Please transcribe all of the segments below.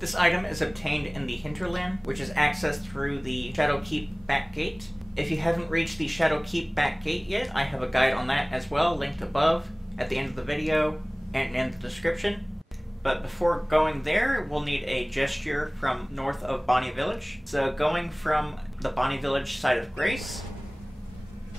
This item is obtained in the Hinterland, which is accessed through the Shadow Keep back gate. If you haven't reached the Shadow Keep back gate yet, I have a guide on that as well, linked above, at the end of the video, and in the description. But before going there, we'll need a gesture from north of Bonny Village. So going from the Bonny Village site of Grace,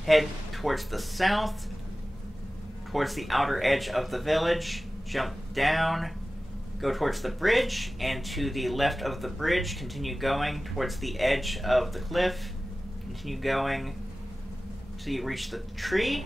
head towards the south, towards the outer edge of the village, jump down, go towards the bridge, and to the left of the bridge, continue going towards the edge of the cliff, continue going till you reach the tree,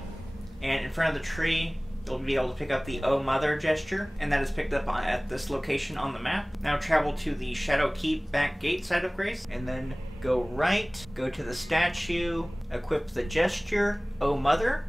and in front of the tree, you'll be able to pick up the Oh Mother gesture, and that is picked up at this location on the map. Now travel to the Shadow Keep back gate site of Grace, and then go right, go to the statue, equip the gesture, Oh Mother,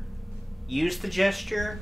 use the gesture,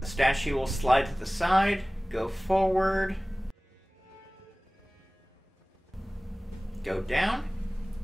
the statue will slide to the side, go forward, go down,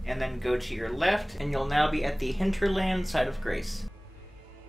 and then go to your left, and you'll now be at the hinterland site of Grace.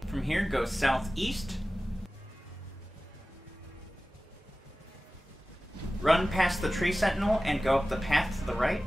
From here, go southeast, run past the tree sentinel and go up the path to the right,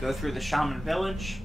go through the shaman village,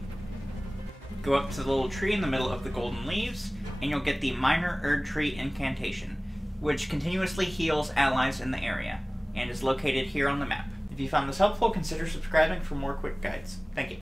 go up to the little tree in the middle of the golden leaves, and you'll get the minor Erdtree incantation, which continuously heals allies in the area, and is located here on the map. If you found this helpful, consider subscribing for more quick guides. Thank you.